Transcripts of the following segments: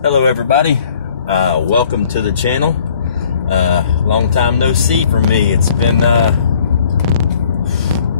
Hello, everybody. Uh, welcome to the channel. Uh, long time no see from me. It's been uh,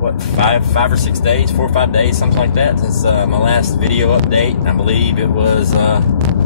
what five, five or six days, four or five days, something like that, since uh, my last video update. I believe it was uh,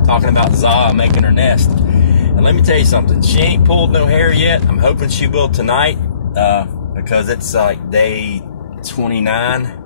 talking about Zah making her nest. And let me tell you something. She ain't pulled no hair yet. I'm hoping she will tonight uh, because it's like day 29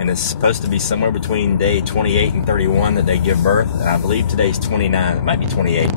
and it's supposed to be somewhere between day 28 and 31 that they give birth. I believe today's 29. It might be 28,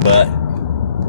but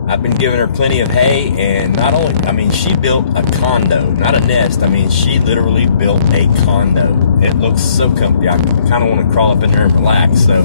I've been giving her plenty of hay, and not only, I mean, she built a condo, not a nest. I mean, she literally built a condo. It looks so comfy. I kind of want to crawl up in there and relax. So,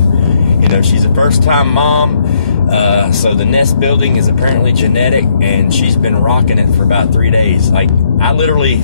you know, she's a first time mom. Uh, so the nest building is apparently genetic, and she's been rocking it for about three days. Like, I literally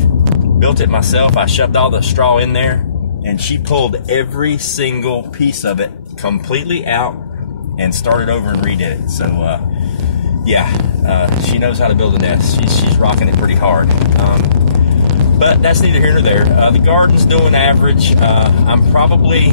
built it myself. I shoved all the straw in there, and she pulled every single piece of it completely out and started over and redid it. So, uh, yeah, uh, she knows how to build a nest. She's, she's rocking it pretty hard. Um, but that's neither here nor there. Uh, the garden's doing average. Uh, I'm probably,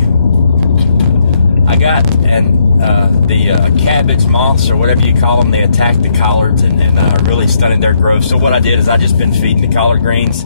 I got and uh, the uh, cabbage moths or whatever you call them. They attacked the collards and, and really stunted their growth. So what I did is I just been feeding the collard greens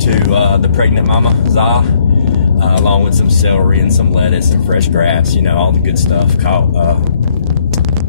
to uh, the pregnant mama Za, uh, along with some celery and some lettuce and fresh grass. You know all the good stuff. Uh,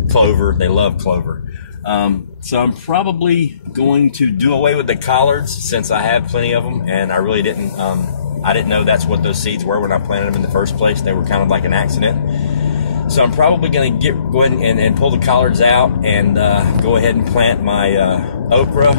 clover. They love clover. Um, so I'm probably going to do away with the collards since I have plenty of them, and I really didn't. Um, I didn't know that's what those seeds were when I planted them in the first place. They were kind of like an accident. So I'm probably going to get go ahead and, and, pull the collards out and uh, go ahead and plant my uh, okra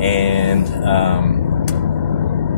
and um,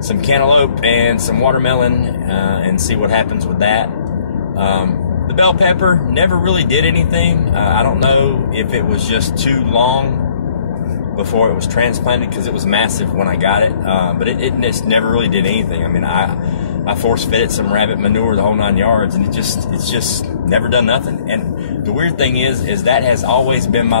some cantaloupe and some watermelon uh, and see what happens with that. Um, the bell pepper never really did anything. Uh, I don't know if it was just too long before it was transplanted because it was massive when I got it, uh, but it, it, just never really did anything. I mean, I I force fed it some rabbit manure the whole nine yards, and it just it's just never done nothing. And the weird thing is, is that has always been my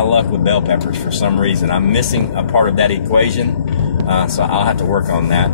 luck with bell peppers for some reason. I'm missing a part of that equation, uh, so I'll have to work on that.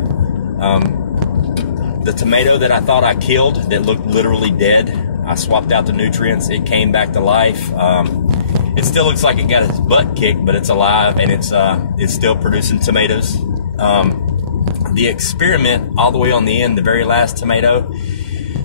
Um, the tomato that I thought I killed that looked literally dead I swapped out the nutrients. It came back to life. Um, it still looks like it got its butt kicked, but it's alive and it's uh, it's still producing tomatoes. Um, the experiment all the way on the end, the very last tomato,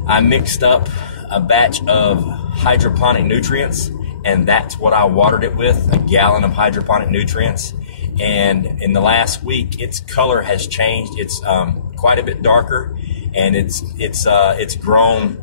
I mixed up a batch of hydroponic nutrients, and that's what I watered it with a gallon of hydroponic nutrients. And in the last week, its color has changed. It's um, quite a bit darker, and it's it's uh, it's grown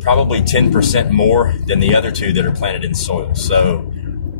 probably 10% more than the other two that are planted in soil. So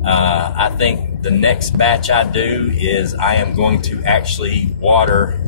uh, I think the next batch I do is I am going to actually water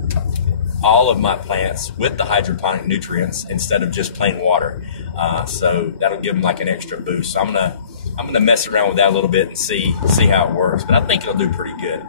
all of my plants with the hydroponic nutrients instead of just plain water. Uh, so that'll give them like an extra boost. So I'm gonna I'm gonna mess around with that a little bit and see see how it works. But I think it'll do pretty good.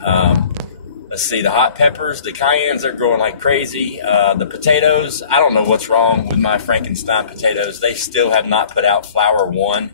Um, Let's see, the hot peppers, the cayennes are growing like crazy. Uh, the potatoes, I don't know what's wrong with my Frankenstein potatoes. They still have not put out flower one,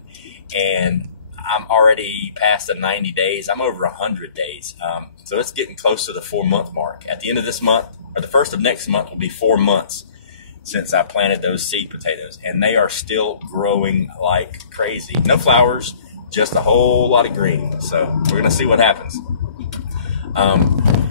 and I'm already past the 90 days. I'm over 100 days. Um, so it's getting close to the four month mark. At the end of this month, or the first of next month, will be four months since I planted those seed potatoes, and they are still growing like crazy. No flowers, just a whole lot of green. So we're going to see what happens. Um,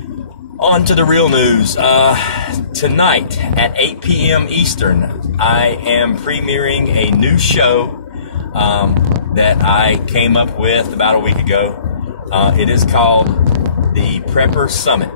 on to the real news. Uh, tonight at 8 p.m. Eastern, I am premiering a new show um, that I came up with about a week ago. Uh, it is called the Prepper Summit.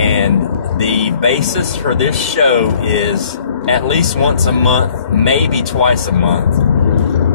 And the basis for this show is at least once a month, maybe twice a month.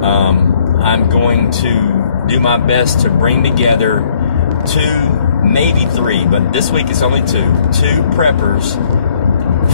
Um, I'm going to do my best to bring together two maybe three, but this week it's only two. Two preppers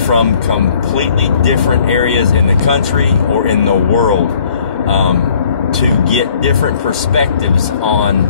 from completely different areas in the country or in the world um, to get different perspectives on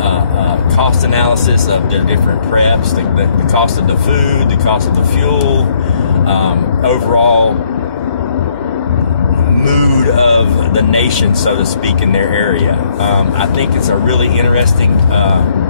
uh, uh, cost analysis of their different preps, the, the, the, cost of the food, the cost of the fuel, um, overall mood of the nation, so to speak, in their area. Um, I think it's a really interesting. Uh,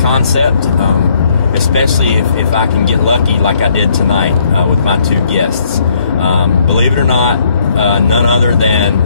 concept, um, especially if, if I can get lucky like I did tonight uh, with my two guests. Um, believe it or not, uh, none other than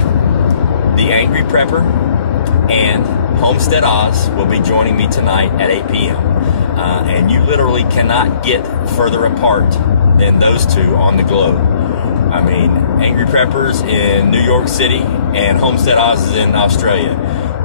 the Angry Prepper and Homestead Oz will be joining me tonight at 8 p.m. Uh, and you literally cannot get further apart than those two on the globe. I mean, Angry Preppers in New York City and Homestead Oz is in Australia.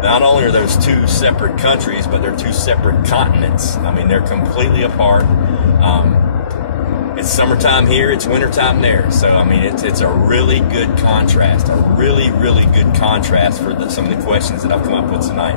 Not only are those two separate countries, but they're two separate continents. I mean, they're completely apart. Um, it's summertime here, it's wintertime there. So, I mean, it's, it's a really good contrast, a really, really good contrast for the, some of the questions that I've come up with tonight.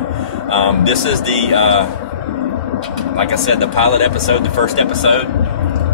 Um, this is the, uh, like I said, the pilot episode, the first episode.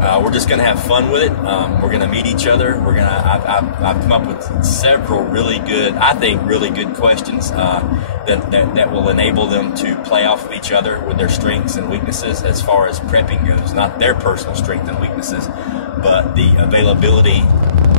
Uh, we're just going to have fun with it. Um, we're going to meet each other. We're going to. I've, come up with several really good, I think, really good questions uh, that, that, that will enable them to play off of each other with their strengths and weaknesses as far as prepping goes. Not their personal strengths and weaknesses, but the availability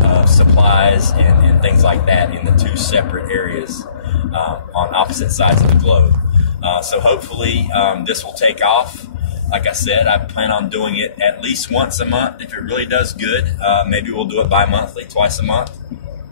of supplies and, and things like that in the two separate areas uh, on opposite sides of the globe. Uh, so hopefully um, this will take off like I said, I plan on doing it at least once a month. If it really does good, uh, maybe we'll do it bi monthly, twice a month,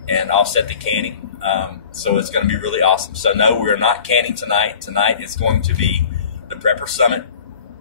and offset the canning. Um, so it's going to be really awesome. So, no, we're not canning tonight. Tonight is going to be the Prepper Summit,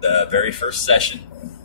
the very first session.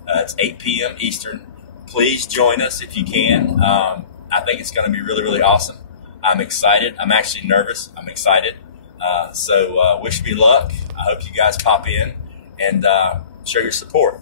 Uh, it's 8 p.m. Eastern. Please join us if you can. Um, I think it's going to be really, really awesome. I'm excited. I'm actually nervous. I'm excited. Uh, so, uh, wish me luck. I hope you guys pop in and uh, show your support.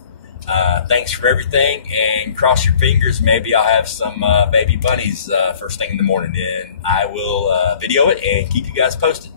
Uh, thanks for everything and cross your fingers. Maybe I'll have some uh, baby bunnies uh, first thing in the morning and I will uh, video it and keep you guys posted.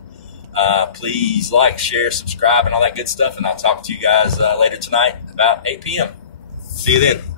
Uh, please like, share, subscribe, and all that good stuff. And I'll talk to you guys uh, later tonight about 8 p.m. See you then.